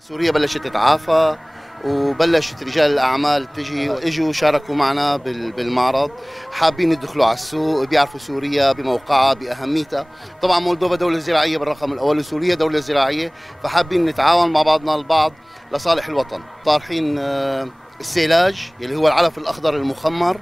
سوريا بلشت تتعافى وبلشت رجال الأعمال تجي وإجوا شاركوا معنا بال- بالمعرض. حابين يدخلوا على السوق بيعرفوا سوريا بموقعها بأهميتها. طبعا مولدوفا دولة زراعية بالرقم الأول وسوريا دولة زراعية. فحابين نتعاون مع بعضنا البعض لصالح الوطن. طارحين آه، السيلاج يلي هو العلف الأخضر المخمر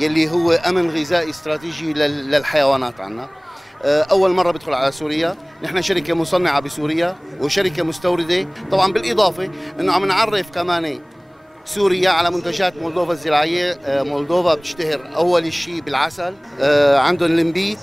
يلي هو أمن غذائي استراتيجي لل- للحيوانات عنا. آه، أول مرة بدخل على سوريا. نحن شركة مصنعة بسوريا وشركة مستوردة. طبعا بالإضافة إنه عم نعرف كمان سوريا على منتجات مولدوفا الزراعية. آه، مولدوفا بتشتهر أول شيء بالعسل. آه، عندهم المبيت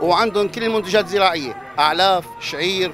وعندهم كل المنتجات الزراعية. أعلاف شعير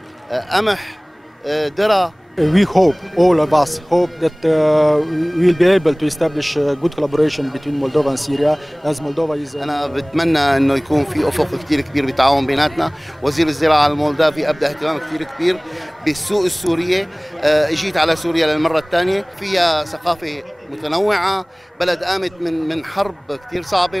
آه، قمح ذره We hope, all of us hope that uh, we will be able to establish a good collaboration between Moldova and Syria as Moldova is a أنا بتمنى إنه يكون في أفق كثير كبير بالتعاون بيناتنا. وزير الزراعة المولدافي أبدأ اهتمام كثير كبير بالسوق السورية. آه، إجيت على سوريا للمرة الثانية. فيها ثقافة متنوعة بلد قامت من من حرب كثير صعبة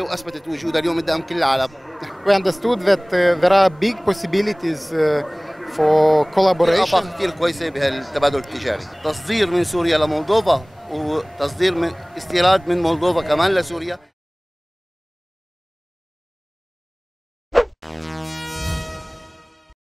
وأثبتت وجودها اليوم قدام كل العالم. We understood that uh, there are big possibilities uh, for كثير كويسه بهالتبادل التجاري. تصدير من سوريا لمولدوفا وتصدير من استيراد من مولدوفا كمان لسوريا.